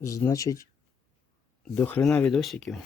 Значить, до хрена відосиків.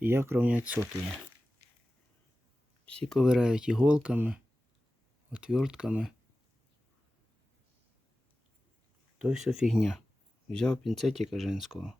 Як ровнять сопії. Всі ковирають іголками, отвертками. То все фігня. Взяв пінцетика женського.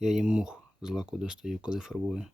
Я їм мух з лаку достаю, коли фарбую.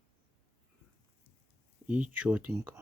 І чотенько.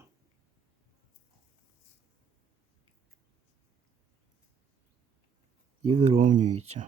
І вирівнюється.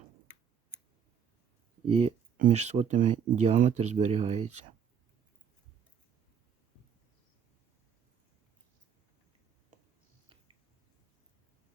І між сотами діаметр зберігається.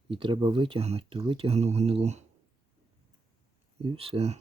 І треба витягнути, то витягнув гнилу. І все.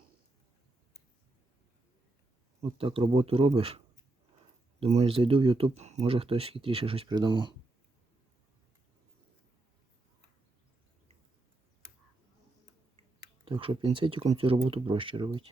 От так роботу робиш. Думаєш, зайду в YouTube, може хтось хитріше щось придумав. Так що пінцетиком цю роботу проще робити.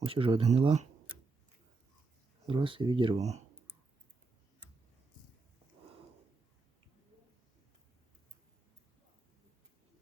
Ось уже відгнила. Раз і відірвав.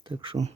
Так що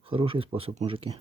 хороший спосіб, мужики.